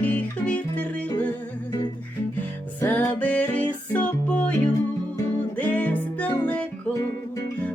їх вітрилах, забери з собою десь далеко,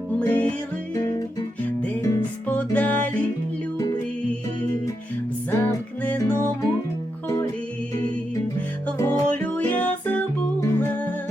милий, десь подалі любий, в замкненому колі, волю я забула,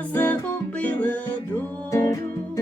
загубила долю,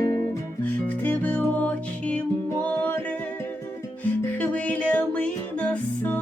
в тебе очі море. Хвилями на сон.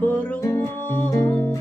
Охоронцем.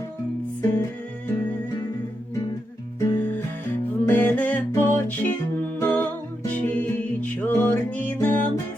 В мене очі ночі, чорні намистинки,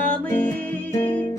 нами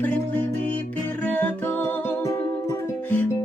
припливи піратом,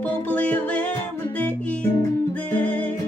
попливем де інде,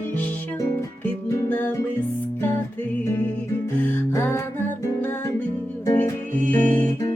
щоб під нами скати, а над нами вітер.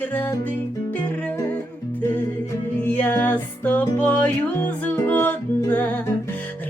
Викради пірати, я з тобою згодна,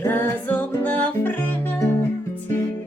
разом на фрегаті,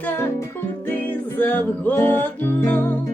та куди завгодно,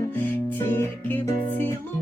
тільки б цілуватись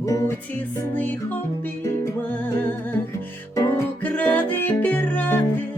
у тісних обіймах, укради пірати,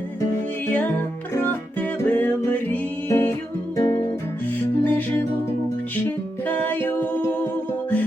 я про тебе мрію, не живу, чекаю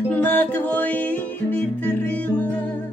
на твої вітрила,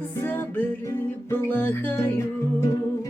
забери, благаю,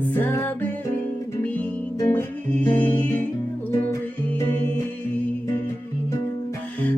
забери мій милий,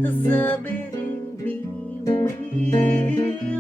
забери мій милий.